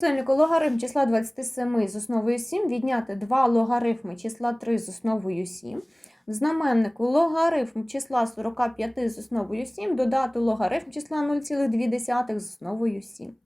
Чисельнику логарифм числа 27 з основою 7 відняти 2 логарифми числа 3 з основою 7. В знаменнику логарифм числа 45 з основою 7 додати логарифм числа 0,2 з основою 7.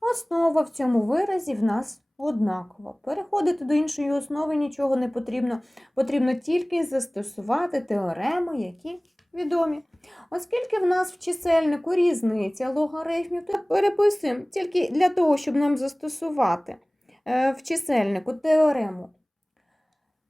Основа в цьому виразі в нас однакова. Переходити до іншої основи нічого не потрібно. Потрібно тільки застосувати теореми, які відомі. Оскільки в нас в чисельнику різниця логарифмів, то переписуємо тільки для того, щоб нам застосувати е, в чисельнику теорему.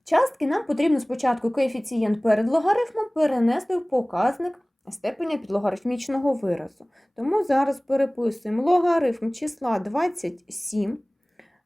Частки нам потрібно спочатку коефіцієнт перед логарифмом перенести в показник степеня підлогарифмічного виразу. Тому зараз переписуємо логарифм числа 27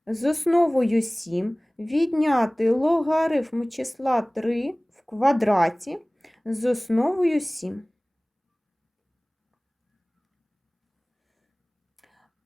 з основою 7 відняти логарифм числа 3 в квадраті з основою 7.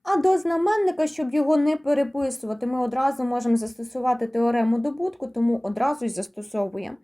А до знаменника, щоб його не переписувати, ми одразу можемо застосувати теорему добутку, тому одразу й застосовуємо.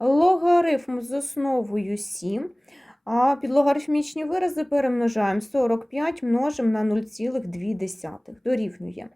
Логарифм з основою 7, а підлогарифмічні вирази перемножаємо 45 множимо на 0,2 дорівнює.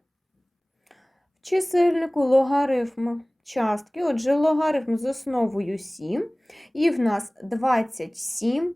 В чисельнику логарифм частки, отже, логарифм з основою 7, і в нас 27.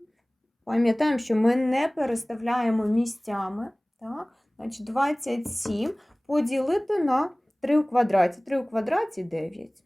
Пам'ятаємо, що ми не переставляємо місцями. Так? Значить, 27 поділити на 3 у квадраті. 3 у квадраті 9.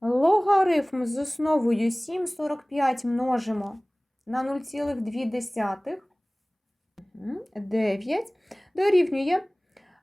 Логарифм з основою 7, 45 множимо на 0,2. 9 дорівнює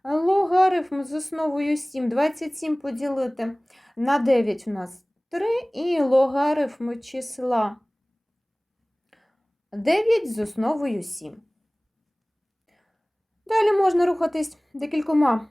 логарифм з основою 7. 27 поділити на 9 у нас 3 і логарифм числа 9 з основою 7. Далі можна рухатись декількома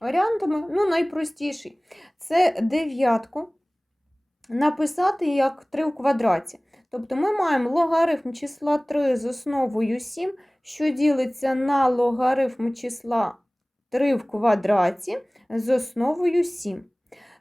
варіантами. Ну, найпростіший це дев'ятку написати як 3 у квадраті. Тобто ми маємо логарифм числа 3 з основою 7, що ділиться на логарифм числа 3 в квадраті з основою 7.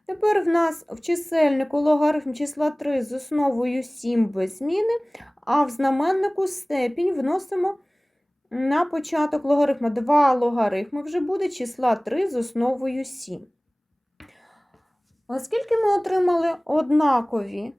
Тепер в нас в чисельнику логарифм числа 3 з основою 7 без зміни, а в знаменнику степінь вносимо на початок логарифма 2 логарифми вже буде числа 3 з основою 7. Оскільки ми отримали однакові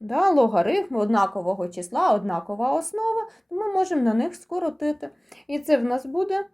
да, логарифми однакового числа, однакова основа, то ми можемо на них скоротити. І це в нас буде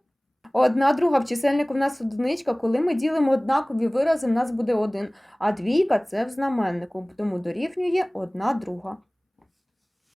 одна друга. В чисельнику в нас одиничка, коли ми ділимо однакові вирази, в нас буде один. А двійка це в знаменнику, тому дорівнює одна друга.